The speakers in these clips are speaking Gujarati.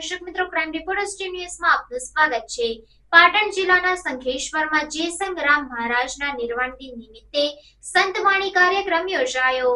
ક્રાઇમ રિપોર્ટર્સ ટીમ ન્યૂઝમાં આપનું સ્વાગત છે. પાટણ જિલ્લાના સંખેશ્વરમાં જયસંગરામ મહારાજના નિર્વાણ દિન નિમિત્તે સંતવાણી કાર્યક્રમ યોજાયો.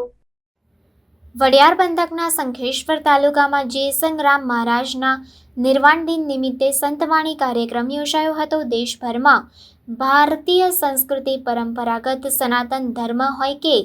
વડિયાર બંધકના સંખેશ્વર તાલુકામાં જયસંગરામ મહારાજના નિર્વાણ દિન નિમિત્તે સંતવાણી કાર્યક્રમ યોજાયો હતો. દેશભરમાં ભારતીય સંસ્કૃતિ પરંપરાગત સનાતન ધર્મ હોય કે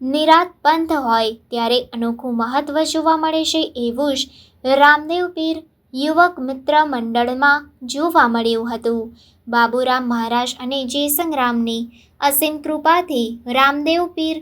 નિરાત પંથ હોય, ત્યારે અનોખું મહત્વ જોવા મળે છે. એવું જ રામદેવ પીર યુવક મિત્ર મંડળમાં જોવા મળ્યું હતું. બાબુરામ મહારાજ અને જયસંગરામની અસીમ કૃપાથી રામદેવ પીર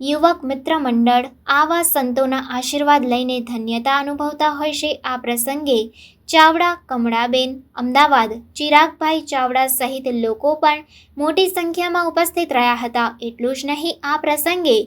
યુવક મિત્ર મંડળ આવા સંતોના આશીર્વાદ લઈને ધન્યતા અનુભવતા હોય છે. આ પ્રસંગે ચાવડા કમળાબેન, અમદાવાદ ચિરાગભાઈ ચાવડા સહિત લોકો પણ મોટી સંખ્યામાં ઉપસ્થિત રહ્યા હતા. એટલું જ નહીં, આ પ્રસંગે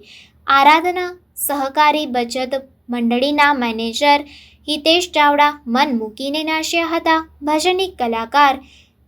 આરાધના સહકારી બચત મંડળીના મેનેજર હિતેશ ચાવડા મન મૂકીને નાશ્યા હતા. ભજનિક કલાકાર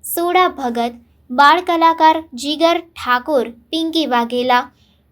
સોડા ભગત, બાળ કલાકાર જીગર ઠાકોર, પિંકી વાઘેલા,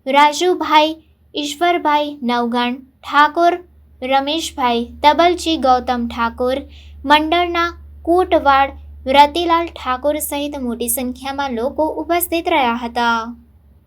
રાજુભાઈ, ઈશ્વરભાઈ નવગણ ઠાકોર, રમેશભાઈ તબલજી, ગૌતમ ઠાકોર, મંડળના કોટવાડ, રતિલાલ ઠાકોર સહિત મોટી સંખ્યામાં લોકો ઉપસ્થિત રહ્યા હતા.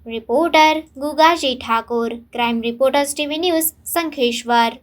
Reporter Gugaji Thakor crime reporters TV news Shankheshwar